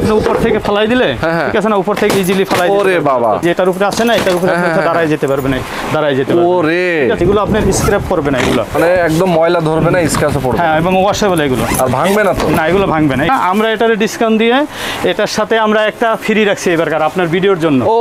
আপনি উপর থেকে ফেলাই দিলে হ্যাঁ, হ্যাঁ। ঠিক আছে না? উপর থেকে ইজিলি ফেলাই ওরে বাবা। যে এটার উপরে আছে না এটার উপরে আপনি হ্যাঁ, দাঁড়ায় যেতে পারবে না দাঁড়ায় যেতে পারবে ওরে। এগুলো আপনার স্ক্র্যাপ করবে না এগুলো। মানে একদম ময়লা ধরবে না স্ক্র্যাচও পড়বে। হ্যাঁ এবং ওয়াশেবল এগুলো। আর ভাঙবে না তো? না এগুলো ভাঙবে না। আমরা এটার ডিসকাউন্ট দিয়ে এটার সাথে আমরা একটা ফ্রি রাখছি এবারকার আপনার ভিডিওর জন্য। ও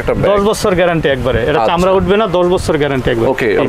একটা দশ ব্যাগ বছর গ্যারান্টি একবারে। এটা আচ্ছা। চামড়া উঠবে না দশ বছর গ্যারান্টি একবার।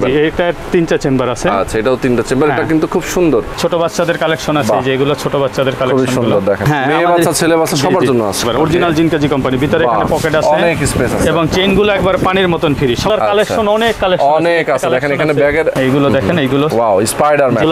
এই এটা তিনটা চেম্বার আছে। আচ্ছা এটাও তিনটা চেম্বার এটা। কিন্তু খুব সুন্দর। ছোট বাচ্চাদের কালেকশন আছে বাহ। যে এগুলো ছোট বাচ্চাদের কালেকশন সুন্দর দেখেন। মেয়ে বাচ্চা ছেলে সবার জন্য আছে। অরিজিনাল জিনকাজি কোম্পানি ভিতরে এখানে পকেট আছে। অনেক space আছে। এবং চেইনগুলো একবার পানির মতন ফ্রি সবার আচ্ছা। কালেকশন অনেক কালেকশন অনেক আছে, দেখেন এখানে ব্যাগের- এইগুলো দেখেন এইগুলো। ওয়াও স্পাইডারম্যান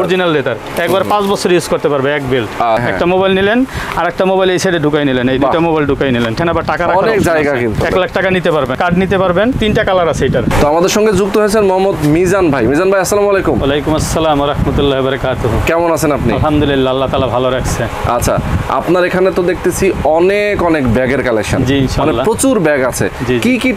অরিজিনাল লেদার একবার পাঁচ বছর ইউজ করতে পারবে এক বেল্ট হ্যাঁ। একটা মোবাইল নিলেন আর একটা মোবাইল এই সাইডে ঢুকাই নিলেন। এই দুটা। মোবাইল ঢুকাই নিলেন। এখানে আবার টাকা রাখার অনেক জায়গা কিন্তু। এক লাখ টাকা নিতে পারবেন কার্ড নিতে পারবেন তিনটা কালার আছে এটার। তো আমাদের সঙ্গে যুক্ত হয়েছেন মোহাম্মদ মিজান ভাই। মিজান ভাই আসসালামু আলাইকুম। ওয়ালাইকুম আসসালাম রহমতুল্লাহ বারকাত কেমন আছেন আপনি? আলহামদুলিল্লাহ আল্লাহ তালা ভালো রাখছে। আচ্ছা আপনার এখানে তো দেখতেছি অনেক অনেক ব্যাগের কালেকশন মানে প্রচুর ব্যাগ আছে। কি কি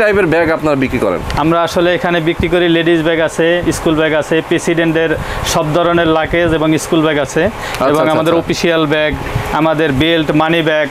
টাইপের ব্যাগ আপনারা বিক্রি করেন? আমরা আসলে এখানে বিক্রি করি লেডিস ব্যাগ আছে স্কুল ব্যাগ আছে প্রেসিডেন্টের সব ধরনের লাকেজ এবং স্কুল ব্যাগ আছে। এবং আচ্ছা, আমাদের আচ্ছা। অফিসিয়াল ব্যাগ আমাদের বেল্ট মানি ব্যাগ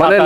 মানে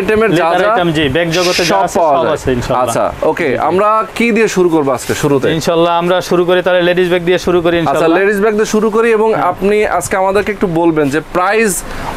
item এর যা যা আইটেম জি ব্যাগ জগতে যা সব আছে সব আছে ইনশাআল্লাহ আচ্ছা ওকে আমরা কি দিয়ে শুরু করব আজকে শুরুতে? ইনশাআল্লাহ আমরা শুরু করি তাহলে লেডিস ব্যাগ দিয়ে শুরু করি ইনশাআল্লাহ আচ্ছা লেডিস ব্যাগ দিয়ে শুরু করি এবং আপনি আজকে আমাদেরকে একটু বলবেন যে প্রাইস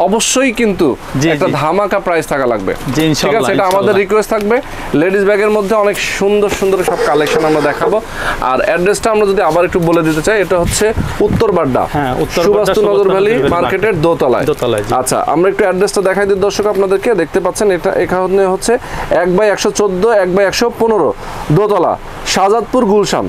অবশ্যই কিন্তু একটা ধামাকা প্রাইস থাকা লাগবে। ঠিক আছে? এটা আমাদের রিকোয়েস্ট থাকবে। লেডিস ব্যাগের মধ্যে অনেক সুন্দর সুন্দর সব কালেকশন আমরা দেখাবো। আর অ্যাড্রেসটা আমরা যদি আবার একটু বলে দিতে চাই এটা হচ্ছে উত্তর বাড্ডা। সুভাষ নগর ভ্যালি মার্কেটের দোতলায়। দোতলায়, আচ্ছা আমরা একটু অ্যাড্রেসটা দেখাই দিই দর্শক আপনাদেরকে। দেখতে পাচ্ছেন এটা এখানে হচ্ছে এক বাই একশো চোদ্দ এক বাই একশো পনেরো দোতলা শাহজাদপুর গুলশান।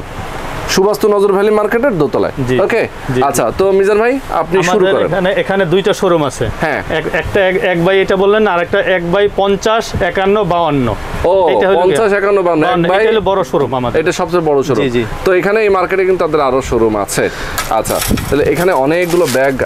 সুবাস্তু নজর ভ্যালি মার্কেটের দোতলায়। ওকে আচ্ছা তো মিজান ভাই আপনি শুরু করেন। এখানে এখানে দুইটা শোরুম আছে। হ্যাঁ। একটা এক- বাই এটা বললেন আর একটা এক বাই পঞ্চাশ একান্ন বাউান্ন ও এটা হলো পঞ্চাশ একান্ন বান্ন এক বাউান্ন, বাই এটা হলো বড় শোরুম আমাদের। এটা সবচেয়ে বড় শোরুম জি, জি। তো এখানে এই মার্কেটে কিন্তু তাদের আরও শোরুম আছে। আচ্ছা তাহলে এখানে অনেকগুলো ব্যাগ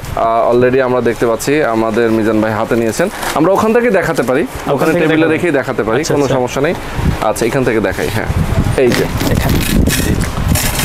অলরেডি আমরা দেখতে পাচ্ছি আমাদের মিজান ভাই হাতে নিয়েছেন। আমরা ওখান থেকে দেখাতে পারি। ওখানে টেবিলে। রেখেই দেখাতে পারি আচ্ছা, কোনো আচ্ছা। সমস্যা নেই। আচ্ছা এখান থেকে দেখাই হ্যাঁ। এই যে।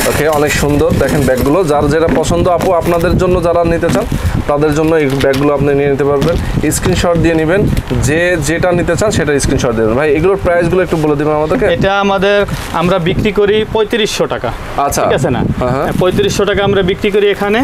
ওকে অনেক সুন্দর। দেখেন ব্যাগগুলো। যার যেটা পছন্দ আপু আপনাদের জন্য যারা নিতে চান তাদের জন্য এই ব্যাগগুলো আপনি নিয়ে নিতে পারবেন। স্ক্রিনশট দিয়ে নেবেন। যে যেটা নিতে চান সেটা স্ক্রিনশট দেবেন। ভাই এগুলোর প্রাইসগুলো একটু বলে দিবেন আমাদেরকে। এটা আমাদের আমরা বিক্রি করি পঁয়ত্রিশশো টাকা। আচ্ছা। ঠিক আছে না? হ্যাঁ, হ্যাঁ। পঁয়ত্রিশশো টাকা আমরা বিক্রি করি এখানে।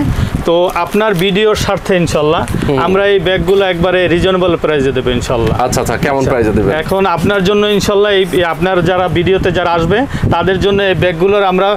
তো আপনার ভিডিওর স্বার্থে ইনশাল্লাহ আমরা এই ব্যাগগুলো একবারে রিজনেবল প্রাইসে দেবো ইনশাল্লাহ। আচ্ছা আচ্ছা কেমন প্রাইসে দিবেন? এখন আপনার জন্য ইনশাল্লাহ এই এই আপনার যারা ভিডিওতে যারা আসবে তাদের জন্য এই ব্যাগগুলোর আমরা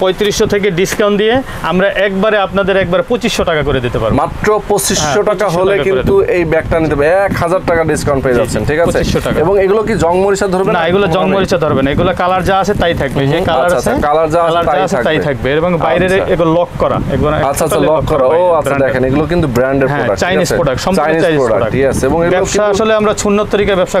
পঁয়ত্রিশশো থেকে ডিসকাউন্ট দিয়ে আমরা একবারে আপনাদের একবারে পঁচিশশো টাকা করে দিতে পারব। মাত্র পঁচিশশো হ্যাঁ, টাকা হলে কিন্তু এই ব্যাগটা নিতে হবে। এক হাজার টাকা ডিসকাউন্ট পেয়ে যাচ্ছেন ঠিক আছে? টাকা। এবং এগুলো কি জং মরিচা ধরবে না এগুলো জং মরিচা। ধরবে না। এগুলো কালার যা আছে তাই থাকবে। যে কালার আচ্ছা, আছে আচ্ছা, আছে কালার তাই যা আছে তাই থাকবে। এবং বাইরে আচ্ছা। এগুলো লক করা। এগুলো আচ্ছা আচ্ছা লক করা। ও আচ্ছা দেখেন এগুলো কিন্তু ব্র্যান্ডেড প্রোডাক্ট চাইনিজ প্রোডাক্ট সম্পূর্ণ চাইনিজ প্রোডাক্ট ইয়েস এবং এগুলো কিন্তু আসলে আমরা সুন্নত তরিকায় ব্যবসা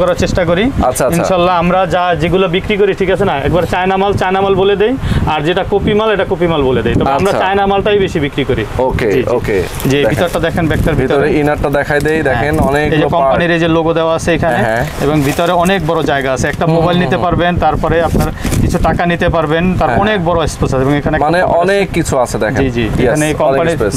করার চেষ্টা করি। আচ্ছা, আচ্ছা। ইনশাল্লাহ আমরা যা যেগুলো বিক্রি করি ঠিক আছে না? একবার চায়না মাল চায়না মাল বলে দেই। আর যেটা কপি মাল এটা কপি মাল বলে দেই তবে আমরা আচ্ছা। চায়না মালটাই বেশি বিক্রি করি। ওকে। ওকে। যে ভিতরটা দেখেন ব্যাগটার ভিতরে। ইনারটা দেখাই দেই দেখেন অনেক এই কোম্পানির এই যে লোগো দেওয়া আছে এখানে হ্যাঁ। এবং ভিতরে অনেক বড় জায়গা আছে। একটা মোবাইল নিতে পারবেন তারপরে আপনার কিছু টাকা নিতে পারবেন তার হ্যাঁ। অনেক বড় স্পেস আছে এবং এখানে মানে অনেক কিছু আছে দেখেন। জি জি এখানে এই space।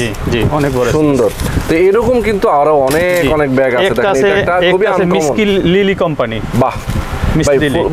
জি জি অনেক বড় সুন্দর। তো এরকম কিন্তু আরও অনেক অনেক ব্যাগ আছে। দেখেন এটা খুবই আছে আনকমন মিস্কিল লিলি কোম্পানি বাহ।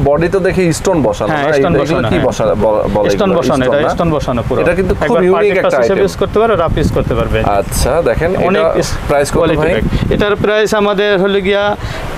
বডি তো দেখি স্টোন বসানো হ্যাঁ স্টোন বসানো কি হ্যাঁ। বসা ব- বলে স্টোন বসানো এটা স্টোন বসানো পুরো। এটা কিন্তু খুব একবার একটা pass ইউজ করতে পারো রাফ ইউজ করতে পারবে। আচ্ছা দেখেন অনেক প্রাইস কত ভাই? এটার প্রাইস আমাদের হলো গিয়া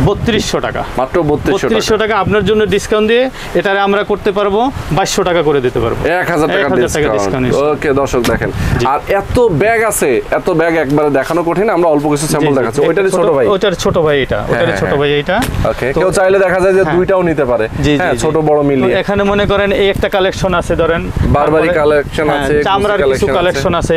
বত্রিশশো টাকা। মাত্র বত্রিশশো বত্রিশশো টাকা আপনার জন্য ডিসকাউন্ট দিয়ে এটারে আমরা করতে পারব বাইশশো টাকা করে দিতে পারব। এক হাজার টাকা 1000 টাকা ডিসকাউন্ট ওকে দর্শক দেখেন। আর এত ব্যাগ আছে এত ব্যাগ একবারে দেখানো কঠিন আমরা অল্প কিছু স্যাম্পল। দেখাচ্ছি। ওইটারই ছোট ভাই। ওইটার ছোট ভাই এটা হ্যাঁ, ছোট। ভাই এটা ওকে কেউ চাইলে দেখা যায় যে হ্যাঁ। দুইটাও নিতে পারে। হ্যাঁ ছোট বড় মিলিয়ে। এখানে মনে করেন এই একটা কালেকশন আছে ধরেন বারবারি collection হ্যাঁ, আছে, চামড়ার কিছু কালেকশন আছে।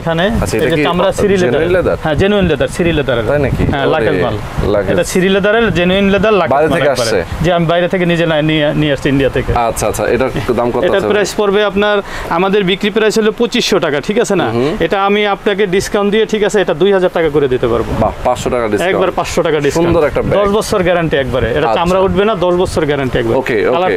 এখানে। আচ্ছা, এটা চামড়া সিরি লেদার? হ্যাঁ জেনুইন লেদার সিরি লেদার তাই নাকি? হ্যাঁ লাকেল মাল লাকেল। এটা সিরি লেদারের জেনুইন লেদার লাগে বাইরে থেকে আসছে? যে আমি বাইরে থেকে নিজে না নিয়ে নিয়ে আসছি ইন্ডিয়া থেকে। আচ্ছা আচ্ছা এটার দাম কত এটার প্রাইস পড়বে আপনার আমাদের বিক্রি প্রাইস হলো পঁচিশশো টাকা ঠিক আছে না? এটা আমি আপনাকে ডিসকাউন্ট দিয়ে ঠিক আছে এটা দুই হাজার টাকা করে দিতে পারব। বাহ পাঁচশো টাকা একবার ডিসকাউন্ট পাঁচশো টাকা ডিসকাউন্ট সুন্দর একটা bag। দশ বছর গ্যারান্টি একবারে। এটা আচ্ছা। চামড়া উঠবে না দশ বছর গ্যারান্টি একবার। ওকে কালার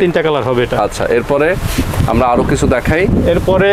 তিনটা কালার হবে এটা। আচ্ছা এরপরে আমরা আরও কিছু দেখাই। এরপরে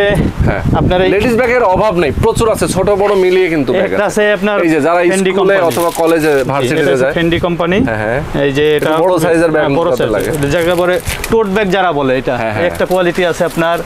হ্যাঁ। আপনার লেডিস ব্যাগের অভাব নেই প্রচুর আছে ছোট বড় মিলিয়ে কিন্তু ব্যাগ আছে। আপনার এই যে যারা স্কুলে অথবা কলেজে ভার্সিটিতে যায়। ফেন্ডি কোম্পানি হ্যাঁ, হ্যাঁ। এই যে এটা বড় সাইজের ব্যাগ হ্যাঁ, বড় সাইজ লাগে? যাকে বলে টোট ব্যাগ যারা বলে এটা হ্যাঁ, হ্যাঁ। একটা কোয়ালিটি আছে আপনার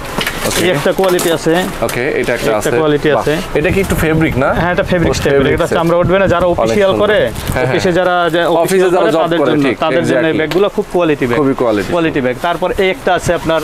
এই একটা কোয়ালিটি আছে। ওকে এটা একটা আছে। বাহ, আছে। এটা কি একটু ফেব্রিক না? হ্যাঁ এটা ফেব্রিক এটা চামড়া উঠবে না যারা সুন্দর। করে হ্যাঁ, অফিসে যারা অফিসে অফিসে যারা তাদের করে, ঠিক, তাদের জন্য ব্যাগগুলো খুব কোয়ালিটি ব্যাগ খুবই quality। কোয়ালিটি ব্যাগ তারপর এই একটা আছে আপনার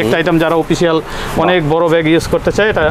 একটা আইটেম যারা অফিসিয়াল অনেক বড় ব্যাগ ইউজ করতে চায় এটা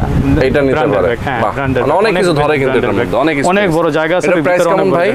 এইটা নিতে পারে। হ্যাঁ মানে অনেক কিছু ধরে কিন্তু এটার। মধ্যে, অনেক অনেক বড় জায়গা আছে ভিতরে অনেক ভাই?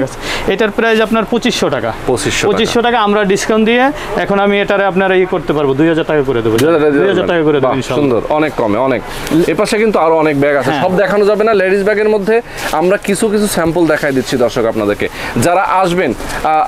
এটার প্রাইস আপনার পঁচিশশো টাকা। 2500 টাকা। আমরা ডিসকাউন্ট দিয়ে এখন আমি এটারে আপনার ই করতে পারব দুই হাজার টাকা করে দেবো। দুই হাজার টাকা করে দেবো বাহ, ইনশাল্লাহ। সুন্দর অনেক কমে অনেক। এপাশে কিন্তু আরও অনেক ব্যাগ আছে। হ্যাঁ। সব দেখানো যাবে না লেডিস ব্যাগের মধ্যে আমরা কিছু কিছু স্যাম্পল দেখাই দিচ্ছি দর্শক আপনাদেরকে। যারা আসবেন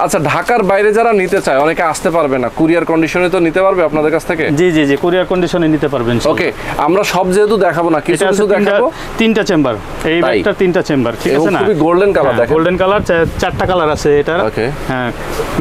আচ্ছা ঢাকার বাইরে যারা নিতে চায় অনেকে আসতে পারবে না। কুরিয়ার কন্ডিশনে তো নিতে পারবে আপনাদের কাছ থেকে? জি জি জি কুরিয়ার কন্ডিশনে নিতে পারবেন ওকে আমরা সব যেহেতু দেখাবো না কিছু কিছু দেখাবো। তিনটা চেম্বার এই তাই? ব্যাগটার তিনটা চেম্বার ঠিক আছে না? খুবই golden color দেখেন। গোল্ডেন কালার চারটা কালার আছে এটা ওকে হ্যাঁ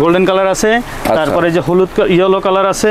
গোল্ডেন কালার আছে তারপরে যে হলুদ ইয়েলো কালার আছে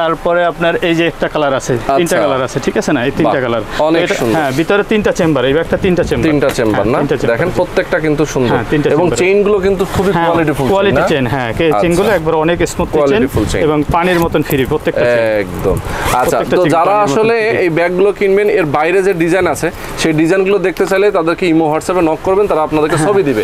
তারপরে আপনার এই যে একটা কালার আছে তিনটা আচ্ছা। কালার আছে ঠিক আছে না? এই তিনটা কালার অনেক সুন্দর। হ্যাঁ ভিতরে তিনটা চেম্বার এই ব্যাগটা তিনটা চেম্বার তিনটা চেম্বার না? দেখেন প্রত্যেকটা কিন্তু সুন্দর। হ্যাঁ, এবং চেইনগুলো কিন্তু খুবই হ্যাঁ কোয়ালিটিফুল কোয়ালিটি চেন হ্যাঁ চেনগুলো একবার অনেক স্মুথ chain। এবং পানির মতন ফ্রি প্রত্যেকটা একদম। আচ্ছা তো যারা আসলে। এই ব্যাগগুলো কিনবেন এর বাইরে যে ডিজাইন আছে সেই ডিজাইনগুলো দেখতে চাইলে তাদেরকে ইমো হোয়াটসঅ্যাপে নক করবেন তারা আপনাদেরকে ছবি দিবে।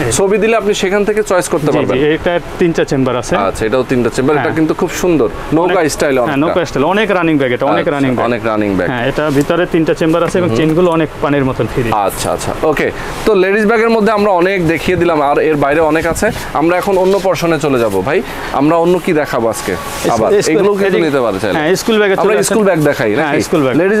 ছবি দিলে আপনি সেখান থেকে চয়েস করতে পারবেন। এটা তিনটা চেম্বার আছে। আচ্ছা এটাও তিনটা চেম্বার এটা হ্যাঁ। কিন্তু খুব সুন্দর। নৌকা স্টাইল হ্যাঁ নৌকা স্টাইল অনেক রানিং ব্যাগ এটা অনেক রানিং ব্যাগ রানিং ব্যাগ হ্যাঁ এটা ভিতরে তিনটা চেম্বার আছে এবং চেনগুলো অনেক পানির মতন ফ্রি আচ্ছা আচ্ছা। ওকে তো লেডিস ব্যাগের মধ্যে আমরা অনেক দেখিয়ে দিলাম আর এর বাইরে অনেক আছে। আমরা এখন অন্য পর্শনে চলে যাব ভাই। আমরা অন্য কি দেখাবো আজকে? আবার এগুলো কিন্তু নিতে পারে হ্যাঁ স্কুল ব্যাগে আমরা স্কুল ব্যাগ দেখাই হ্যাঁ, নাকি? school লেডিস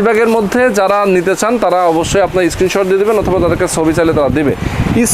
ব্যাগের মধ্যে যারা নিতে চান তারা অবশ্যই আপনার স্ক্রিনশট দিয়ে দেবেন অথবা তাদেরকে ছবি চাইলে তারা দিবে।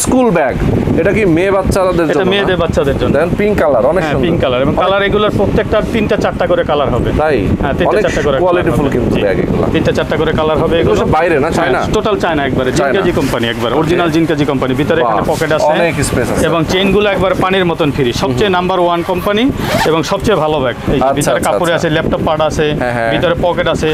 স্কুল ব্যাগ এটা কি মেয়ে বাচ্চাদের এটা মেয়েদের বাচ্চাদের জন্য। দেন পিঙ্ক কালার অনেক হ্যাঁ সুন্দর। পিঙ্ক কালার এবং কালার এগুলোর প্রত্যেকটা তিনটা চারটা করে কালার হবে। তাই? হ্যাঁ তিনটা চারটা করে কোয়ালিটিফুল কিন্তু। ব্যাগ এগুলো তিনটা চারটা করে কালার হবে এগুলো এগুলো? সব বাইরে না চায়না টোটাল চায়না একবারে চায়না। জিনকাজি কোম্পানি একবার অরিজিনাল জিনকাজি কোম্পানি ভিতরে এখানে পকেট আছে। অনেক স্পেস আছে। এবং চেইনগুলো একবার পানির মতন ফ্রি সবচেয়ে নাম্বার ওয়ান কোম্পানি এবং সবচেয়ে ভালো ব্যাগ এই আচ্ছা, ভিতরে আচ্ছা, কাপড়ে আচ্ছা। আছে ল্যাপটপ পার্ট আছে হ্যাঁ, হ্যাঁ। ভিতরে পকেট আছে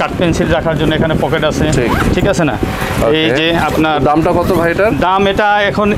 কাট পেন্সিল রাখার জন্য এখানে পকেট আছে। ঠিক। ঠিক আছে না? এই যে আপনার দামটা কত ভাই এটার? দাম এটা এখন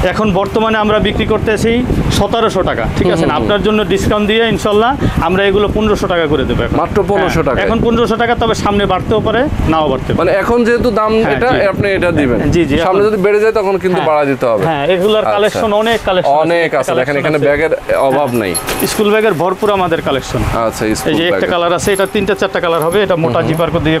এখন বর্তমানে আমরা বিক্রি করতেছি সতেরোশো টাকা ঠিক আছে না? আপনার জন্য ডিসকাউন্ট দিয়ে ইনশাল্লাহ আমরা এগুলো পনেরোশো টাকা করে দেবো মাত্র পনেরোশো টাকা এখন পনেরোশো টাকা তবে সামনে বাড়তেও পারে নাও বাড়তে পারে। মানে এখন যেহেতু দাম হ্যাঁ, এটা আপনি এটা দিবেন। জি, জি, সামনে যদি বেড়ে যায় তখন কিন্তু হ্যাঁ। বাড়া দিতে হবে। হ্যাঁ এগুলোর আচ্ছা। কালেকশন অনেক কালেকশন অনেক আছে। দেখেন এখানে ব্যাগের অভাব নাই। স্কুল ব্যাগের ভরপুর আমাদের কালেকশন আচ্ছা এই যে একটা কালার আছে এটা তিনটা চারটা কালার হবে এটা মোটা জিপার দিয়ে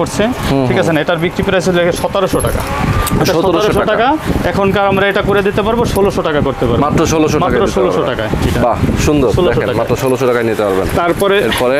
করছে ঠিক আছে না? এটার বিক্রি প্রাইস হলো সতেরোশো টাকা। সতেরোশো 1700 টাকা। এখনকার আমরা এটা করে দিতে পারব ষোলোশো টাকা করতে পারব। মাত্র ষোলোশো টাকা মাত্র দিতে 1600 পারবেন। টাকায় বাহ সুন্দর। দেখেন মাত্র ষোলোশো টাকায় নিতে পারবেন। তারপরে এরপরে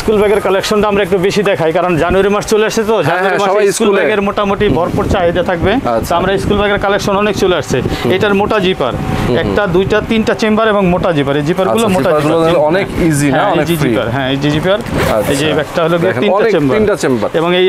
স্কুল ব্যাগের কালেকশনটা আমরা একটু বেশি দেখাই কারণ জানুয়ারি মাস চলে আসছে তো জানুয়ারি হ্যাঁ, মাসে স্কুল ব্যাগের মোটামুটি ভরপুর চাহিদা থাকবে। আচ্ছা। তো আমরা স্কুল ব্যাগের কালেকশন অনেক চলে আসছে। এটার মোটা জিপার একটা দুইটা তিনটা চেম্বার এবং মোটা জিপার। এই জিপারগুলো আচ্ছা, মোটা জিপার। অনেক easy না? হ্যাঁ, অনেক জিপার হ্যাঁ এই জিপার। এই যে আচ্ছা। ব্যাগটা হলো তিনটা চেম্বার। তিনটা chamber। এবং এই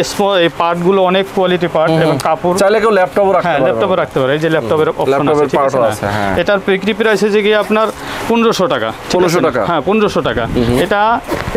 এই পার্টগুলো অনেক কোয়ালিটি পার্ট এবং কাপড়। চাইলে কেউ ল্যাপটপও রাখতে হ্যাঁ পারবে। ল্যাপটপে রাখতে পারে। এই যে ল্যাপটপের অপশন আছে ঠিক আছে হ্যাঁ। এটার বিক্রি প্রাইস হচ্ছে গিয়ে আপনার পনেরোশো টাকা ঠিক 1500 টাকা? হ্যাঁ পনেরোশো টাকা। এটা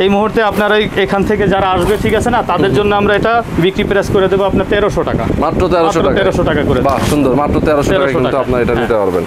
এই মুহূর্তে আপনার এখান থেকে যারা আসবে ঠিক আছে না? তাদের জন্য আমরা এটা বিক্রি প্রাইস করে দেবো আপনার তেরোশো টাকা। মাত্র তেরোশো টাকা। 1300 টাকা করে বাহ সুন্দর। মাত্র তেরোশো টাকা কিন্তু আপনার এটা নিতে পারবেন।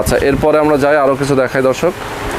আচ্ছা এরপরে আমরা যাই আরও কিছু দেখাই দর্শক।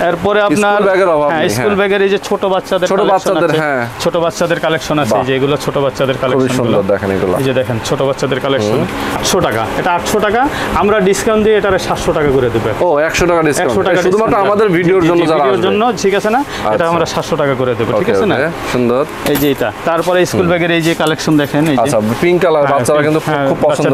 এরপরে আপনার ব্যাগের অভাব হ্যাঁ স্কুল হ্যাঁ। ব্যাগের এই যে ছোট বাচ্চাদের ছোট বাচ্চাদের, হ্যাঁ। ছোট বাচ্চাদের কালেকশন আছে। যে এগুলো ছোট বাচ্চাদের কালেকশন সুন্দর দেখেন এগুলো। এই যে দেখেন ছোট বাচ্চাদের কালেকশন আটশো টাকা। এটা আটশো টাকা। আমরা ডিসকাউন্ট দিয়ে এটা সাতশো টাকা করে দেবো। ও একশো টাকা ডিসকাউন্ট শুধুমাত্র আমাদের ভিডিওর জন্য যারা ভিডিওর জন্য ঠিক আছে না? এটা আচ্ছা। আমরা সাতশো টাকা করে দেবো ঠিক Okay, আছে না? সুন্দর। এই যে এটা। তারপরে স্কুল ব্যাগের এই যে কালেকশন দেখেন এই যে। আচ্ছা পিঙ্ক কালার বাচ্চারা কিন্তু খুব- খুব পছন্দ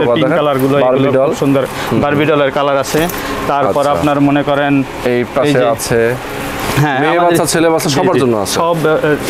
করে পিঙ্ক কালারগুলো বারবি এগুলো ডল খুব সুন্দর। বারবি কালার আছে। তারপর আচ্ছা। আপনার মনে করেন এই পাশে আছে। হ্যাঁ মেয়ে বাচ্চা ছেলে বাচ্চা সবার জন্য আছে। সব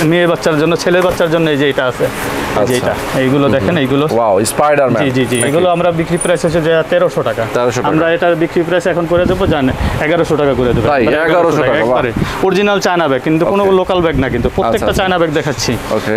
মেয়ে বাচ্চার জন্য ছেলে বাচ্চার জন্য এই যে এটা আছে। এই যে আচ্ছা। এটা। এইগুলো দেখেন এইগুলো। ওয়াও স্পাইডারম্যান জি জি জি। এগুলো আমরা বিক্রি প্রাইস হচ্ছে যে তেরোশো টাকা। 1300 টাকা। আমরা এটার বিক্রি প্রাইস এখন করে দেবো জান এগারোশো টাকা করে দেবো তাই? 1100 টাকা, অরিজিনাল চায়না ব্যাগ কিন্তু কোনো লোকাল ব্যাগ না কিন্তু প্রত্যেকটা আচ্ছা। চায়না ব্যাগ দেখাচ্ছি।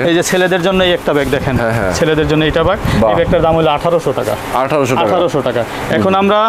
এই যে ছেলেদের জন্য এই একটা ব্যাগ দেখেন। হ্যাঁ, হ্যাঁ। ছেলেদের জন্য এটা ব্যাগ। এই ব্যাগটার দাম হলো আঠারোশো টাকা। আঠারোশো টাকা। আঠারোশো টাকা। এখন আমরা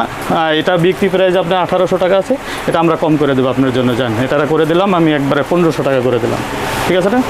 এটা বিক্রি প্রাইস আপনার আঠারোশো টাকা আছে। এটা আমরা কম করে দেবো আপনার জন্য জান এটা করে দিলাম আমি একবারে পনেরোশো টাকা করে দিলাম। ঠিক আছে না?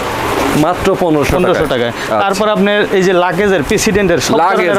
মাত্র পনেরোশো পনেরোশো টাকায়। তারপর আপনার এই যে লাগেজের প্রেসিডেন্টের সব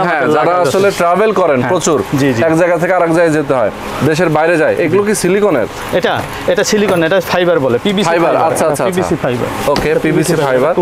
হ্যাঁ যারা আসলে ট্রাভেল করেন প্রচুর জি, জি। এক জায়গা থেকে আরেক জায়গায় যেতে হয়। দেশের বাইরে যায় এগুলো কি সিলিকনের এটা এটা সিলিকন এটা ফাইবার বলে পিবিসি Fiber, আচ্ছা, আচ্ছা, আচ্ছা। ফাইবার ওকে পিভিসি ফাইবার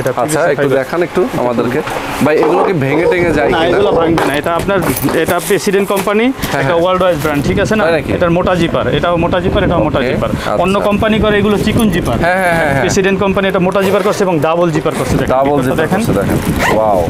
এটা আচ্ছা একটু দেখান একটু আমাদেরকে। ভাই এগুলো কি ভেঙে টেঙে যায় না এগুলো ভাঙবে না এটা আপনার এটা প্রেসিডেন্ট কোম্পানি এটা হ্যাঁ। ওয়ার্ল্ড ওয়াইজ ব্র্যান্ড ঠিক আছে না? এটার মোটা জিপার এটাও মোটা জিপার এটাও মোটা জিপার আচ্ছা। অন্য কোম্পানি করে এগুলো চিকুন জিপার হ্যাঁ, হ্যাঁ, হ্যাঁ, হ্যাঁ। প্রেসিডেন্ট কোম্পানি এটা মোটা জিপার করছে এবং ডাবল জিপার করছে দেখেন ডাবল জিপারটা জিপার দেখেন? করছে দেখেন। ওয়াও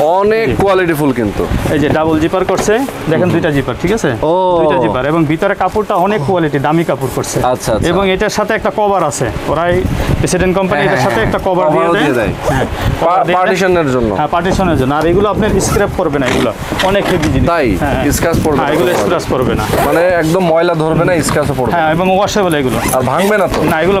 অনেক কোয়ালিটি ফুল কিন্তু। এই যে ডাবল জিপার করছে দেখেন দুইটা জিপার ঠিক আছে? ও। দুইটা জিপার এবং ভিতরে কাপড়টা অনেক কোয়ালিটি দামি কাপড় করছে। আচ্ছা, আচ্ছা। এবং এটার সাথে একটা কভার আছে। ওরাই প্রেসিডেন্ট কোম্পানি হ্যাঁ, এটার সাথে হ্যাঁ, একটা কভার দিয়ে। দেয় হ্যাঁ দিয়ে দেয়। পার্টিশনের জন্য। হ্যাঁ পার্টিশনের জন্য। আর এগুলো আপনার স্ক্র্যাপ করবে না এগুলো। অনেক হেভি জিনিস। তাই? হ্যাঁ scratch পড়বে হ্যাঁ না এগুলো স্ক্র্যাচ করবে না। মানে একদম ময়লা ধরবে না স্ক্র্যাচও পড়বে। হ্যাঁ এবং ওয়াশেবল এগুলো। আর ভাঙবে না তো? না এগুলো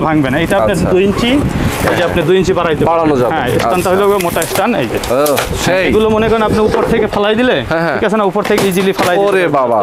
ভাঙবে না। এটা আপনি আচ্ছা। দুই ইঞ্চি এই যে আপনি দুই ইঞ্চি বাড়াইতে। বাড়ানো যাবে। হ্যাঁ স্টানটা আচ্ছা। হলো মোটা স্টান এই যে। সেই। এগুলো মনে করেন আপনি উপর থেকে ফেলাই দিলে হ্যাঁ, হ্যাঁ। ঠিক আছে না? উপর থেকে ইজিলি ফেলাই ওরে বাবা।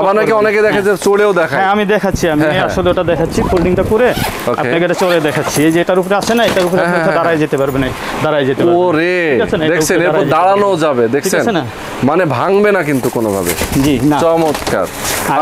আবার নাকি অনেকে দেখে যে চড়েও দেখায়। হ্যাঁ আমি দেখাচ্ছি আমি হ্যাঁ, হ্যাঁ। আসলে ওটা দেখাচ্ছি ফোল্ডিংটা করে আপনাকে এটা চলে দেখাচ্ছি। এই যে এটার উপরে আছে না এটার উপরে হ্যাঁ, হ্যাঁ, দাঁড়ায় যেতে দাঁড়ায় যেতে ওরে দেখছেন এরপর দাঁড়ানো যাবে দেখছেন? মানে ভাঙবে না কিন্তু কোনোভাবে। জি না। চমৎকার।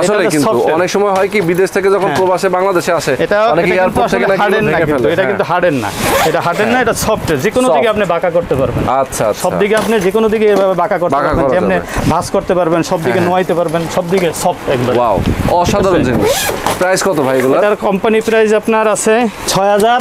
আসলে কিন্তু অনেক সময় হয় কি বিদেশ থেকে যখন হ্যাঁ। প্রবাসে বাংলাদেশে আসে এটা অনেকে কিন্তু এয়ারপোর্ট থেকে নাকি ভেঙে ফেলে। এটা হ্যাঁ। কিন্তু হার্ডেন না। এটা হার্ডেন না এটা সফট যে কোনো দিকে আপনি বাঁকা করতে পারবেন। আচ্ছা আচ্ছা। সব দিকে আপনি যে কোনো দিকে এভাবে বাঁকা করতে পারবেন যেমনি। ভাঁজ করতে পারবেন সব দিকে হ্যাঁ। নোয়াইতে পারবেন সব দিকে সফট একবার। ওয়াও অসাধারণ জিনিস। প্রাইস কত ভাই এগুলো এটার কোম্পানি প্রাইস আপনার আছে ছয় হাজার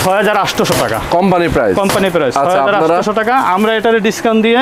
ছয় হাজার আটশোশো টাকা। কোম্পানি প্রাইস কোম্পানি প্রাইস ছয় আচ্ছা আটশোশো টাকা। আমরা এটার ডিসকাউন্ট দিয়ে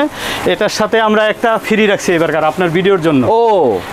এটার সাথে আমরা একটা ফ্রি রাখছি এবারকার আপনার ভিডিওর জন্য। ও।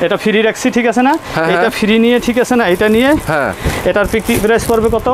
এটা ফ্রি রাখছি ঠিক আছে না? হ্যাঁ, এটা হ্যাঁ। ফ্রি নিয়ে ঠিক আছে না? এটা নিয়ে হ্যাঁ। এটার বিক্রি প্রাইস পড়বে কত?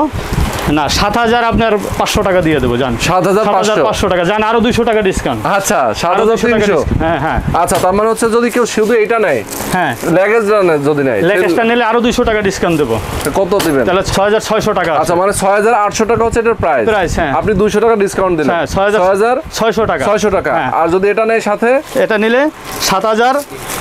না সাত হাজার আপনার পাঁচশো টাকা দিয়ে দেবো জান। 7,500 পাঁচশো? টাকা জান আরও দুইশো টাকা ডিসকাউন্ট আচ্ছা সাত হাজার তিনশো? হ্যাঁ হ্যাঁ। আচ্ছা তার মানে হচ্ছে যদি কেউ শুধু এটা নেয়? হ্যাঁ। ল্যাগেজ যদি নেয় লেগেজটা নিলে আরও দুইশো টাকা ডিসকাউন্ট দেবো। কত দিবেন? তাহলে ছয় হাজার ছয়শো টাকা আচ্ছা মানে ছয় হাজার আটশো টাকা হচ্ছে এটার প্রাইস Price, হ্যাঁ। আপনি দুইশো টাকা ডিসকাউন্ট দিলেন। হ্যাঁ ছয় হাজার হাজার ছয়শো টাকা। ছয়শো টাকা। হ্যাঁ। আর যদি এটা নেয় সাথে? এটা নিলে সাত হাজার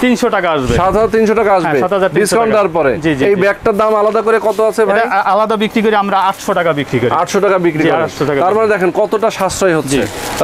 তিনশো টাকা আসবে। সাত হাজার তিনশো টাকা আসবে। হ্যাঁ, 7,300 ডিসকাউন্ট টাকা। দেওয়ার পরে এই ব্যাগটার দাম আলাদা করে কত আছে ভাই? আলাদা বিক্রি করি আমরা আটশো টাকা বিক্রি করি। আটশো টাকা বিক্রি জি, 800 টাকা তার মানে দেখেন কতটা সাশ্রয় হচ্ছে।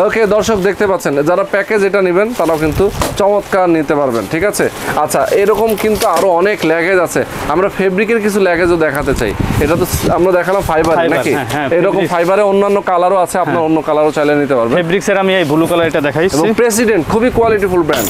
ওকে দর্শক দেখতে পাচ্ছেন যারা প্যাকেজ এটা নেবেন তারাও কিন্তু চমৎকার নিতে পারবেন ঠিক আছে? আচ্ছা এরকম কিন্তু আরও অনেক ল্যাগেজ আছে। আমরা ফেব্রিকের কিছু ল্যাগেজও দেখাতে চাই। এটা তো আমরা দেখালাম ফাইবার নাকি? হ্যাঁ, হ্যাঁ, এরকম। ফাইবারে অন্যান্য কালারও আছে আপনার অন্য কালারও চাইলে নিতে পারবেন। ফেব্রিক্সের আমি এই ব্লু কালার এটা এবং প্রেসিডেন্ট খুবই কোয়ালিটিফুল ব্র্যান্ড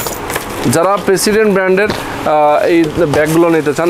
যারা প্রেসিডেন্ট ব্র্যান্ডের এই ব্যাগগুলো নিতে চান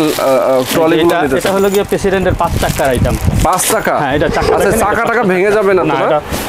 ট্রলিগুলো নিতে চান। হলো গিয়ে প্রেসিডেন্টের পাঁচ চাকার আইটেম পাঁচ টাকা হ্যাঁ এটা চাকা আচ্ছা চাকা টাকা ভেঙে যাবে না না?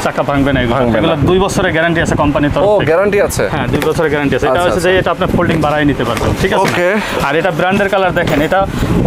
চাকা ভাঙবে না এগুলো দুই বছরের গ্যারান্টি আছে কোম্পানির তরফ ও গ্যারান্টি আছে? হ্যাঁ দুই বছরের গ্যারান্টি আছে। এটা আচ্ছা, হচ্ছে যে এটা আপনার ফোল্ডিং বাড়াই নিতে পারবেন ঠিক আছে? Okay. আর এটা ব্র্যান্ডের কালার দেখেন এটা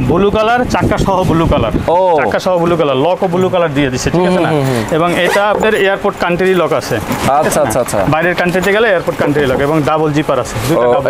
ব্লু কালার চাক্কা সহ ব্লু কালার ও। চাক্কা সহ ব্লু কালার লক ও ব্লু কালার দিয়ে দিচ্ছে ঠিক আছে না? এবং এটা আপনার এয়ারপোর্ট কান্ট্রি লক আছে আচ্ছা আচ্ছা আচ্ছা। বাইরের কান্ট্রিতে গেলে এয়ারপোর্ট কান্ট্রি লক এবং ডাবল জিপার আছে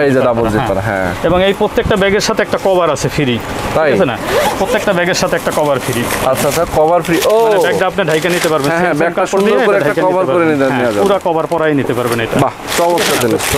এই যে ডাবল জিপার হ্যাঁ। এবং এই প্রত্যেকটা ব্যাগের সাথে একটা কভার আছে ফ্রি তাই? আছে না? প্রত্যেকটা ব্যাগের সাথে একটা কভার ফ্রি আচ্ছা আচ্ছা কভার ফ্রি ও! ব্যাগটা আপনি ঢাইকে নিতে পারবেন হ্যাঁ, হ্যাঁ, ব্যাগটা সুন্দর করে একটা ঢাইকে cover নিতে পারবেন। হ্যাঁ, নেওয়া কভার পরাই নিতে পারবেন এটা। বাহ চমৎকার জিনিস তো।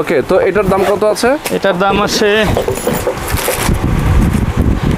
ওকে তো এটার দাম কত আছে? এটার দাম আছে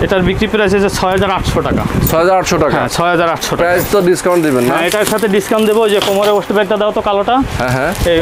এটার বিক্রি প্রাইস আছে ছয় হাজার আটশো টাকা। ছয় হাজার আটশো টাকা? হ্যাঁ ছয় হাজার আটশো টাকা। প্রাইস তো ডিসকাউন্ট দিবেন না? হ্যাঁ এটার সাথে ডিসকাউন্ট দেবো ওই যে কোমরে ওয়েস্ট ব্যাগটা দাও তো কালোটা। হ্যাঁ হ্যাঁ। এই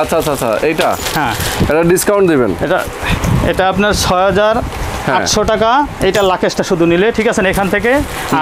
আচ্ছা আচ্ছা আচ্ছা এইটা? হ্যাঁ। এটা ডিসকাউন্ট দিবেন? এটা এটা আপনার ছয় হাজার হ্যাঁ। আটশো টাকা। এটা লাকেশটা শুধু নিলে ঠিক আছে না এখান থেকে?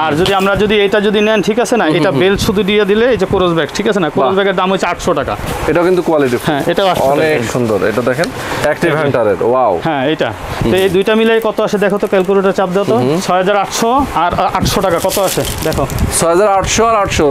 আর যদি আমরা যদি এটা যদি নেন ঠিক আছে না এটা বেল শুধু দিয়ে দিলে এই যে কোরস ব্যাগ ঠিক আছে না কোরস ব্যাগের দাম হচ্ছে আটশো টাকা। এটাও কিন্তু কোয়ালিটি হ্যাঁ এটাও আটশো অনেক সুন্দর। এটা দেখেন অ্যাক্টিভ হ্যান্ডারের ওয়াও হ্যাঁ এটা তো এই দুইটা মিলে কত আসে দেখো তো ক্যালকুলেটর চাপ দাও তো। ছয় হাজার আটশো আর আটশো টাকা কত আসে? দেখো। ছয় হাজার আটশো আর আটশো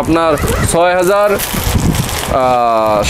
আপনার ছয় হাজার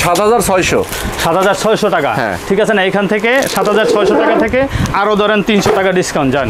সাত হাজার ছয়শো। সাত হাজার ছয়শো টাকা। হ্যাঁ। ঠিক আছে না এখান থেকে সাত হাজার ছয়শো টাকা থেকে আরও ধরেন তিনশো টাকা ডিসকাউন্ট যান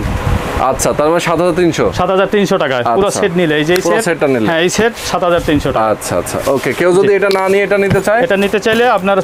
আচ্ছা তার মানে সাত হাজার তিনশো। সাত হাজার তিনশো পুরো আচ্ছা। সেট নিলে এই যে পুরো সেটটা নিলে। হ্যাঁ এই সেট সাত হাজার তিনশো টাকা। আচ্ছা আচ্ছা। ওকে কেউ যদি এটা না নিয়ে এটা নিতে চায়? এটা নিতে চাইলে আপনার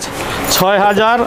ছয় হাজার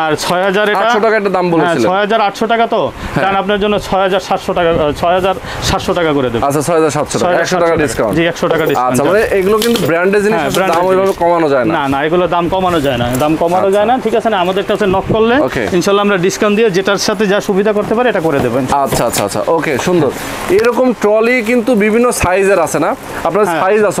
আর ছয় হাজার এটা টাকা একটা দাম হ্যাঁ ছয় হাজার আটশো টাকা তো। কারণ আপনার জন্য ছয় হাজার সাতশো টাকা ছয় হাজার সাতশো টাকা করে দেবো। আচ্ছা ছয় হাজার সাতশো টাকা একশো টাকা ডিসকাউন্ট জি একশো টাকা ডিসকাউন্ট আচ্ছা মানে এগুলো কিন্তু ব্র্যান্ডের জিনিস হ্যাঁ, কিন্তু branded দাম ওইভাবে কমানো যায় না। না না এগুলো দাম কমানো যায় না। দাম কমানো যায় না ঠিক আছে না আমাদের কাছে নক করলে ইনশাল্লাহ আমরা ডিসকাউন্ট দিয়ে যেটার সাথে যা সুবিধা করতে পারি এটা করে দেবেন। আচ্ছা আচ্ছা আচ্ছা ওকে সুন্দর। এরকম ট্রলি কিন্তু বিভিন্ন সাইজের আছে না? আপনার হ্যাঁ। সাইজ আছে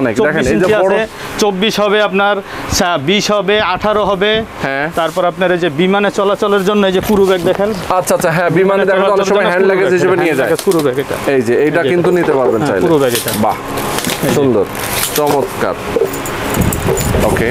অনেক দেখেন এই যে বড় হবে আপনার বিশ হবে আঠারো হবে হ্যাঁ। তারপর আপনার এই যে বিমানে চলাচলের জন্য এই যে পুরো ব্যাগ দেখেন। আচ্ছা আচ্ছা হ্যাঁ বিমানে দেখা যায় অনেক সময় হ্যান্ড লাগেজ হিসেবে নিয়ে যায়। পুরো ব্যাগ এটা। এই যে এটা কিন্তু নিতে পারবেন হ্যাঁ, চাইলে। পুরো ব্যাগ এটা। বাহ সুন্দর চমৎকার। ওকে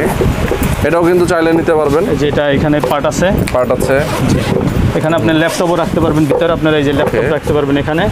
এটাও কিন্তু চাইলে নিতে পারবেন। এই যে এটা এখানে পার্ট আছে। পার্ট আছে। এখানে আপনি ল্যাপটপও রাখতে পারবেন ভিতরে আপনার এই যে ল্যাপটপ রাখতে পারবেন এখানে।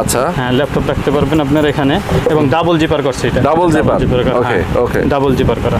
আচ্ছা। হ্যাঁ ল্যাপটপ রাখতে পারবেন আপনার এখানে। এবং ডাবল জিপার করছে এটা। Double zipper? Okay okay double zipper করা।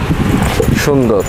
সুন্দর।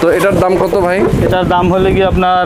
তো এটার দাম কত ভাই? এটার দাম হলে কি আপনার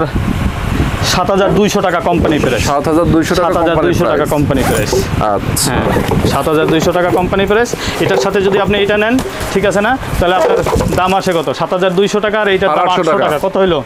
সাত হাজার দুইশো টাকা কোম্পানি প্রাইস সাত হাজার দুইশো সাত হাজার দুইশো টাকা কোম্পানি প্রাইস আচ্ছা। হ্যাঁ সাত হাজার দুইশো টাকা কোম্পানি প্রাইস এটার সাথে যদি আপনি এটা নেন ঠিক আছে না? তাহলে আপনার দাম আসে কত? সাত হাজার দুইশো টাকা আর এইটার আর দাম আটশো। টাকা। কত হলো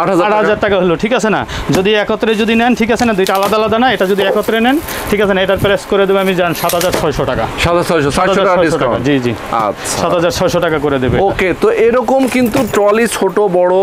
আট হাজার আট টাকা হলো ঠিক আছে না? যদি একত্রে যদি নেন ঠিক আছে না? দুইটা আলাদা আলাদা না? এটা যদি একত্রে নেন ঠিক আছে না? এটার প্রাইস করে দেবো আমি জান সাত হাজার ছয়শো টাকা। সাত হাজার টাকা জি জি। আচ্ছা। সাত হাজার ছয়শো টাকা করে দেবে। ওকে তো এরকম কিন্তু ট্রলি ছোট বড়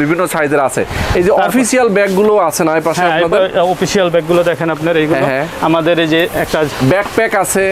বিভিন্ন সাইজের আছে। এই যে অফিসিয়াল ব্যাগগুলো আছে না পাশে হ্যাঁ অফিসিয়াল ব্যাগগুলো দেখেন আপনার এইগুলো। হ্যাঁ, হ্যাঁ। আমাদের এই যে একটা ব্যাকপ্যাক আছে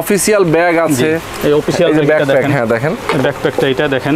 অফিসিয়াল ব্যাগ আছে। এই অফিসিয়াল ব্যাগটা দেখেন। হ্যাঁ দেখেন। ব্যাকপ্যাকটা এটা দেখেন।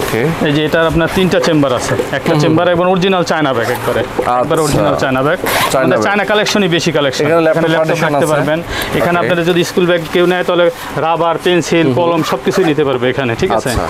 ওকে এই যে এটার আপনার তিনটা চেম্বার আছে। একটা চেম্বার এবং অরিজিনাল চায়না ব্যাগ একবারে। একবার আচ্ছা। অরিজিনাল চায়না ব্যাগ মানে চায়না কালেকশনই বেশি কালেকশন এখানে ল্যাপটপ রাখতে পারবেন। এখানে আপনারা যদি স্কুল ব্যাগ কেউ নেয় তাহলে রাবার পেন্সিল কলম সব কিছুই নিতে পারবে এখানে ঠিক আছে? আচ্ছা,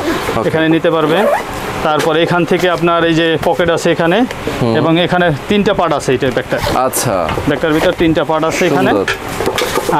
এখানে নিতে পারবে। তারপর এখান থেকে আপনার এই যে পকেট আছে এখানে এবং এখানে তিনটা পার্ট আছে এইটার ব্যাগটা আচ্ছা। ব্যাগটার ভিতর তিনটা পার্ট আছে এখানে।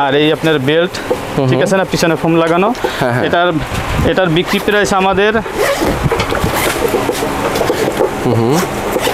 আর এই আপনার বেল্ট ঠিক আছে না? পিছনে ফোম লাগানো। হ্যাঁ, হ্যাঁ। এটার এটার বিক্রি প্রাইস আমাদের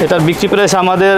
এটার বিক্রি প্রাইস আমাদের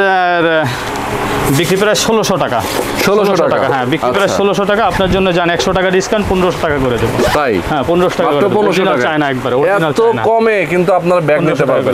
বিক্রি প্রাইস ষোলোশো টাকা। 1600 টাকা। হ্যাঁ বিক্রি আচ্ছা। ষোলোশো টাকা। আপনার জন্য যান একশো টাকা ডিসকাউন্ট পনেরোশো টাকা করে দেবো। তাই? হ্যাঁ পনেরোশো টাকা পনেরোশো টাকা। চায়না একবার অরিজিনাল এত কমে কিন্তু আপনারা ব্যাগ নিতে পারবেন।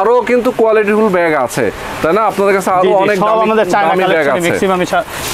আরও কিন্তু কোয়ালিটিফুল ব্যাগ আছে। তাই না? আপনাদের কাছে আরও অনেক সব আমাদের চায়না কালেকশন ম্যাক্সিমাম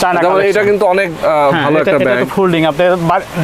চায়না এটা কিন্তু অনেক হ্যাঁ, ভালো একটা ব্যাগ ফোল্ডিং আপনার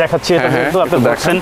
দেখাচ্ছি এটা হ্যাঁ, আপনি দেখছেন।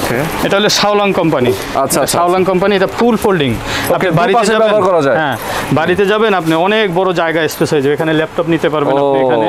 ওকে এটা হলো শাওলাং কোম্পানি আচ্ছা, আচ্ছা, শাওলাং কোম্পানি এটা ফুল ফোল্ডিং আপনি বাড়িতে যাবেন? করা যায়। হ্যাঁ বাড়িতে যাবেন আপনি অনেক বড় জায়গা স্পেস হয়ে যাবে। এখানে ল্যাপটপ নিতে পারবেন আপনি এখানে।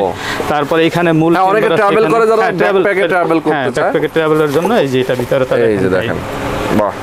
তারপরে এখানে মূল হ্যাঁ, অনেকে ট্রাভেল করে যারা ব্যাকপ্যাকে travel করতে চায়। ব্যাকপ্যাকে ট্রাভেলের জন্য এই যে এটা ভিতরে এই যে দেখেন। বাহ।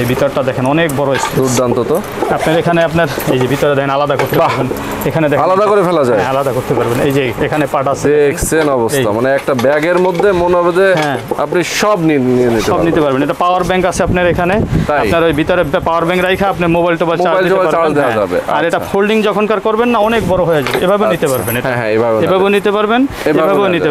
এই ভিতরটা দেখেন অনেক বড় দুর্দান্ত তো। আপনার এখানে আপনার এই যে ভিতরে দেখেন আলাদা করতে পারবেন। এখানে দেখেন আলাদা করে ফেলা যায়। হ্যাঁ, আলাদা করতে পারবেন। এই যে এখানে পার্ট আছে। দেখছেন অবস্থা। মানে একটা ব্যাগের মধ্যে মনে হবে যে হ্যাঁ। আপনি সব নিয়ে নিতে সব নিতে পারবেন। এটা পাওয়ার ব্যাংক আছে আপনার এখানে। আপনার ওই ভিতরে পাওয়ার ব্যাংক রাখা আপনি মোবাইল টোবাইল চার্জ দিতে পারবেন। হ্যাঁ। যাবে, আর এটা আচ্ছা। ফোল্ডিং যখনকার করবেন না অনেক বড় হয়ে যাবে। এভাবে নিতে পারবেন এটা। হ্যাঁ এইভাবে নিতে পারবেন। এভাবেও নিতে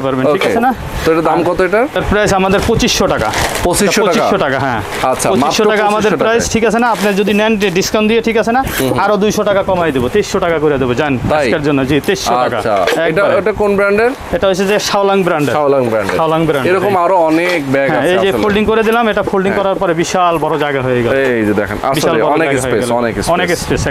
পারবেন। ঠিক আছে না? তো এটার দাম কত এর প্রাইস আমাদের পঁচিশশো টাকা। 2500 টাকা? পঁচিশশো টাকা হ্যাঁ। আচ্ছা, পঁচিশশো মাত্র টাকা আমাদের প্রাইস ঠিক আছে না? আপনি যদি নেন ডিসকাউন্ট দিয়ে ঠিক আছে না? আরও দুইশো টাকা কমাই দেবো তেইশশো টাকা করে দেবো জান আজকের জন্য। জি তেইশশো টাকা। আচ্ছা। এটা এটা কোন ব্র্যান্ডের এটা হচ্ছে যে শাওলাং ব্র্যান্ডের শাওলাং ব্র্যান্ডের শাওলাং brand, এরকম হ্যাঁ। আরও অনেক ব্যাগ হ্যাঁ আছে এই যে ফোল্ডিং করে দিলাম এটা ফোল্ডিং করার পরে বিশাল বড় জায়গা হয়ে গেল। এই যে দেখেন আসলে অনেক হয়ে স্পেস অনেক অনেক স্পেস স্পেস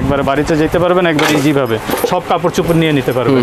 একবারে বাড়িতে যেতে পারবেন একবার ইজি ভাবে। সব কাপড় চোপড় নিয়ে নিতে পারবেন।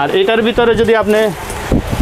আর এটার ভিতরে যদি আপনি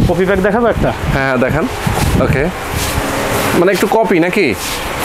কপি ব্যাগ দেখাবো একটা? হ্যাঁ হ্যাঁ দেখেন। ওকে মানে একটু কপি নাকি?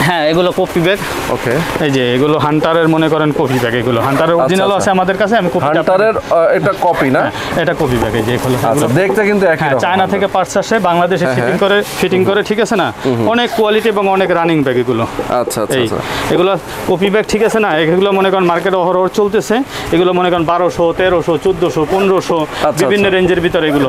হ্যাঁ এগুলো কপি ব্যাগ। ওকে এই যে এগুলো হান্টারের মনে করেন কপি ব্যাগ এগুলো। হান্টারের অরিজিনালও আচ্ছা। আছে আমাদের কাছে আমি কপি হান্টারের এটা কপি না? এটা কপি ব্যাগ এই যে এগুলো আচ্ছা দেখতে কিন্তু একই হ্যাঁ রকম চায়না থেকে পার্টস আসে বাংলাদেশে হ্যাঁ, ফিটিং করে ফিটিং করে ঠিক আছে না? অনেক কোয়ালিটি এবং অনেক রানিং ব্যাগ এগুলো। আচ্ছা আচ্ছা আচ্ছা। এগুলো কপি ব্যাগ ঠিক আছে না? এগুলো মনে করেন মার্কেটে অহরহ চলতেছে। এগুলো মনে করেন বারোশো তেরোশো চোদ্দোশো পনেরোশো আচ্ছা, বিভিন্ন রেঞ্জের ভিতরে এগুলো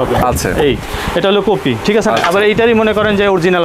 হবে। আচ্ছা। এই এটা হলো কপি ঠিক আছে? আবার এইটারই মনে করেন যে অরিজিনাল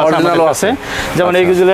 আছে। যেমন এইগুলো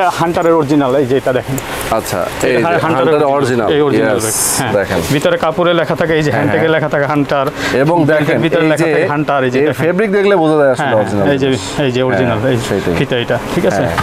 হান্টারের অরিজিনাল এই এটা দেখেন। আচ্ছা এই হ্যাঁ, হান্টারের অরিজিনাল এই অরিজিনাল হ্যাঁ। দেখেন। ভিতরে কাপড়ে লেখা থাকে এই যে হ্যান্ডটেকে লেখা থাকে হান্টার এবং দেখেন ভিতরে লেখা থাকে হান্টার এই যে ফেব্রিক দেখলে বোঝা যায় আসলে হ্যাঁ অরিজিনাল এই যে এই যে অরিজিনাল হ্যাঁ, এই। ফিতা এটা ঠিক আছে? হ্যাঁ।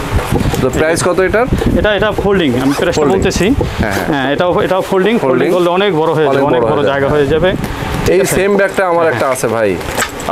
তো প্রাইস কত এটার? এটা এটা ফোল্ডিং আমি বলতেছি। হ্যাঁ, হ্যাঁ। হ্যাঁ এটাও এটাও ফোল্ডিং ফোল্ডিং। করলে অনেক বড় হয়ে যাবে অনেক বড় জায়গা হয়ে যাবে। এই সেম ব্যাগটা আমার একটা আছে ভাই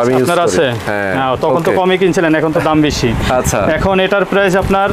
আমি আপনার আছে? হ্যাঁ হ্যাঁ, তখন তো কমই কিনছিলেন এখন তো দাম বেশি। আচ্ছা। এখন এটার প্রাইস আপনার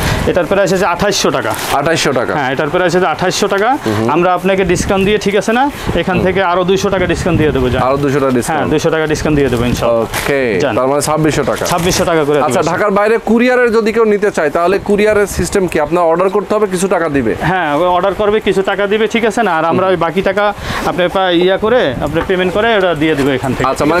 এটার আছে আঠাইশশো টাকা। আঠাইশশো টাকা। হ্যাঁ এটার আঠাইশশো টাকা। আমরা আপনাকে ডিসকাউন্ট দিয়ে ঠিক আছে না? এখান থেকে আরও দুইশো টাকা ডিসকাউন্ট দিয়ে দেবো আরও দুশো টাকা হ্যাঁ দুইশো টাকা ডিসকাউন্ট দিয়ে দেবো ইনশাল্লাহ। ওকে তার মানে ছাব্বিশশো টাকা। ছাব্বিশশো টাকা করে আচ্ছা ঢাকার বাইরে কুরিয়ারের যদি কেউ নিতে চায় তাহলে কুরিয়ারের সিস্টেম কি? আপনার অর্ডার করতে হবে কিছু টাকা দিবে? হ্যাঁ অর্ডার করবে কিছু টাকা দিবে ঠিক আছে না? আর আমরা ওই বাকি টাকা আপনি ইয়া করে আপনি পেমেন্ট করে ওটা দিয়ে দেবো এখান থেকে আচ্ছা মানে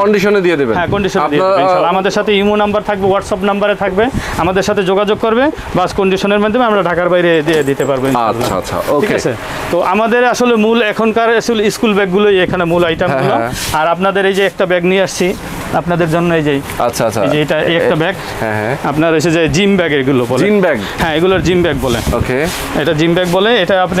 কন্ডিশনে দিয়ে দেবেন। হ্যাঁ কন্ডিশন দিয়ে দেবে আমাদের সাথে ইমো নাম্বার থাকবে হোয়াটসঅ্যাপ নাম্বারে থাকবে আমাদের সাথে যোগাযোগ করবে বাস কন্ডিশনের মাধ্যমে আমরা ঢাকার বাইরে দিয়ে দিতে পারব আচ্ছা আচ্ছা ঠিক ওকে আছে? তো আমাদের আসলে মূল এখনকার আসলে স্কুল ব্যাগগুলোই এখানে মূল আইটেমগুলো হ্যাঁ, আর আপনাদের এই যে একটা ব্যাগ নিয়ে আসছি আপনাদের জন্য এই যে আচ্ছা আচ্ছা। এই যে এটা এই একটা ব্যাগ হ্যাঁ হ্যাঁ। আপনার এসে যে জিম ব্যাগ এগুলো বলে। জিম ব্যাগ হ্যাঁ এগুলোর জিম ব্যাগ বলে। ওকে এটা জিম ব্যাগ বলে এটা আপনি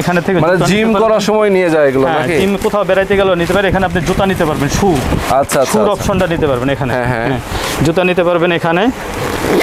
এখানে থেকে মানে জিম করার সময় নিয়ে যায় এগুলো হ্যাঁ নাকি? জিম কোথাও বেড়াইতে গেলেও নিতে পারেন এখানে আপনি জুতা নিতে পারবেন শু আচ্ছা আচ্ছা আচ্ছা। অপশনটা নিতে পারবেন এখানে। হ্যাঁ, হ্যাঁ। হ্যাঁ। জুতা নিতে পারবেন এখানে।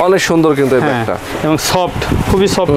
অনেক সুন্দর কিন্তু এই হ্যাঁ ব্যাগটা। এবং সফট খুবই সফট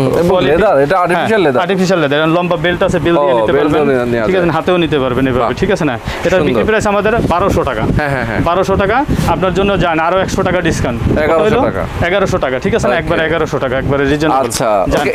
leather, এটা artificial leather? আর্টিফিশিয়াল লেদার লম্বা বেল্ট আছে বেল্ট দিয়ে নিতে পারবেন। ঠিক আছে হাতেও নিতে পারবেন এভাবে ঠিক আছে না? এটার বিক্রি প্রাইস আমাদের বারোশো টাকা। হ্যাঁ, হ্যাঁ, হ্যাঁ। টাকা আপনার জন্য যান আরও একশো টাকা ডিসকাউন্ট 1100 টাকা। এগারোশো টাকা ঠিক আছে না? একবার এগারোশো টাকা একবারে রিজনেবল আচ্ছা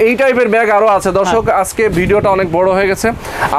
এই টাইপের ব্যাগ আরও আছে। দর্শক আজকে ভিডিওটা অনেক বড় হয়ে গেছে।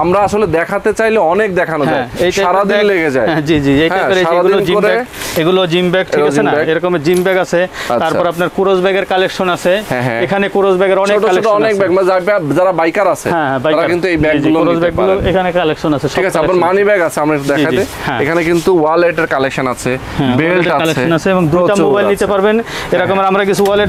আমরা আসলে দেখাতে চাইলে অনেক দেখানো যায়। হ্যাঁ, এই সারাদিন লেগে যায়। হ্যাঁ, জি জি এই হ্যাঁ, টাইপের এই যে সারাদিন এগুলো জিম ব্যাগ এগুলো জিম ব্যাগ ঠিক আছে না? bag। এরকমের জিম ব্যাগ আছে। তারপর আপনার কুরোজ ব্যাগের কালেকশন আছে। হ্যাঁ, হ্যাঁ। এখানে কুরোজ ব্যাগের অনেক কালেকশন অনেক ব্যাগ মানে যারা- বাইকার আছে হ্যাঁ তারা কিন্তু এই ব্যাগগুলো কুরোজ ব্যাগগুলো এখানে কালেকশন আছে ঠিক আছে আপনার মানি ব্যাগ আছে আমরা একটু দেখাতে। এখানে কিন্তু ওয়ালেটের কালেকশন আছে বেল্ট আছে কালেকশন আছে এবং দুটো মোবাইল নিতে পারবেন। এরকম আমরা কিছু ওয়ালেট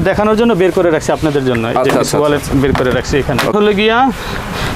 দেখানোর জন্য বের করে রাখছি আপনাদের জন্য। এই যে আচ্ছা, কিছু আচ্ছা, ওয়ালেট বের করে রাখছি এখানে। হলো গিয়া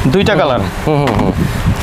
দুইটা কালার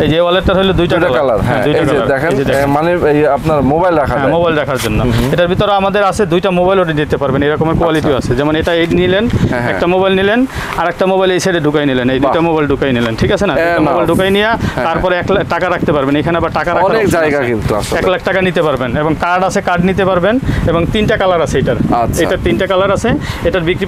এই যে ওয়ালেটটা হলো দুইটা কালার হ্যাঁ দুইটা এই যে কালার দেখেন মানে এই আপনার মোবাইল রাখা হ্যাঁ মোবাইল রাখার জন্য। এটার ভিতরে আমাদের আছে দুইটা মোবাইল ওটা নিতে পারবেন এরকমের কোয়ালিটিও আছে। যেমন এটা এই নিলেন হ্যাঁ, হ্যাঁ। একটা মোবাইল নিলেন আর একটা মোবাইল এই সাইডে ঢুকাই নিলেন। এই দুইটা মোবাইল ঢুকাই নিলেন ঠিক আছে না? দুইটা মোবাইল ঢুকাই নিয়ে তারপরে এক লাখ টাকা রাখতে পারবেন। এখানে আবার টাকা রাখার অনেক জায়গা কিন্তু। এক লাখ টাকা নিতে পারবেন এবং কার্ড আছে কার্ড নিতে পারবেন এবং তিনটা কালার আছে এটার। আচ্ছা। এটার তিনটা কালার আছে। এটার বিক্রি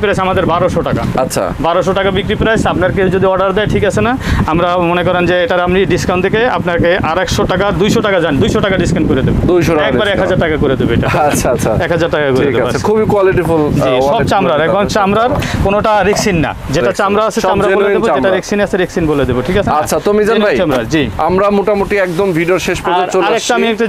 প্রাইস আমাদের বারোশো টাকা। আচ্ছা। বারোশো টাকা বিক্রি প্রাইস আপনার কেউ যদি অর্ডার দেয় ঠিক আছে না? আমরা মনে করেন যে এটার আপনি ডিসকাউন্ট থেকে আপনাকে আর একশো টাকা দুইশো টাকা যান দুইশো টাকা ডিসকাউন্ট করে দেবে। 200 একবার এক হাজার টাকা করে দেবে এটা। আচ্ছা আচ্ছা। এক হাজার টাকা করে দেবে খুবই কোয়ালিটিফুল সব চামড়ার এখন চামড়ার কোনোটা রেক্সিন না। যেটা চামড়া আছে চামড়া বলে দেবো যেটা। রেক্সিন আছে রেক্সিন বলে দেবো ঠিক আছে? আচ্ছা তো মিজান ভাই জি। আমরা মোটামুটি একদম ভিডিওর শেষ পর্যন্ত চলে আরেকটা আমি একটা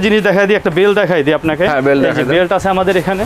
জিনিস দেখাই দিই একটা বেল দেখাই দিই আপনাকে। হ্যাঁ, যে দেখাই। বেল্ট আছে আমাদের এখানে।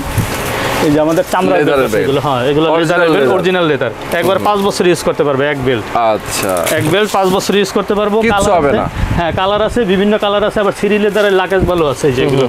এই যে আমাদের বেল্ট এগুলো হ্যাঁ এগুলো লেদার অরিজিনাল লেদার একবার পাঁচ বছর ইউজ করতে পারবে এক বেল্ট আচ্ছা। এক বেল্ট পাঁচ বছর ইউজ করতে পারব। কালার হবে না। হ্যাঁ কালার আছে বিভিন্ন কালার আছে আবার সিরি লেদারের লাকেজ ভালো আছে এই যে এগুলো।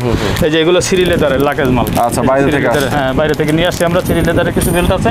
এই যে এগুলো সিরি লেদারের লাকেজ মাল। আচ্ছা, বাইরে থেকে হ্যাঁ বাইরে থেকে নিয়ে আসছি আমরা সিরি লেদারের কিছু বেল্ট আছে।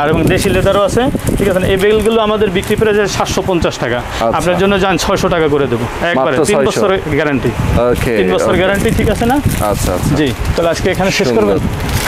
আর এবং দেশি লেদারও আছে। ঠিক আছে এই বেল্টগুলো আমাদের বিক্রি প্রাইস সাতশো পঞ্চাশ টাকা। আপনার জন্য যান ছয়শো টাকা করে দেবো। একবারে মাত্র তিন 600 বছরের গ্যারান্টি ওকে তিন বছর গ্যারান্টি ঠিক আছে না? আচ্ছা আচ্ছা। জি তাহলে আজকে এখানে শেষ। করবেন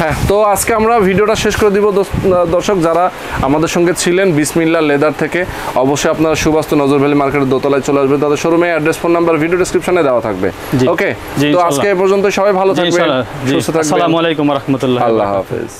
হ্যাঁ তো আজকে আমরা ভিডিওটা শেষ করে দিব। দর্শক যারা আমাদের সঙ্গে ছিলেন বিসমিল্লা লেদার থেকে অবশ্যই আপনারা সুবাস্তু নজর ভ্যালি মার্কেটের দোতলায় চলে আসবে তাদের শোরুমে অ্যাড্রেস ফোন নাম্বার ভিডিও ডিসক্রিপশনে দেওয়া থাকবে। ওকে? তো আজকে এ পর্যন্ত সবাই ভালো থাকবেন সুস্থ থাকবেন। আসসালামু আলাইকুম রহমতুল্লাহ আল্লাহ হাফেজ।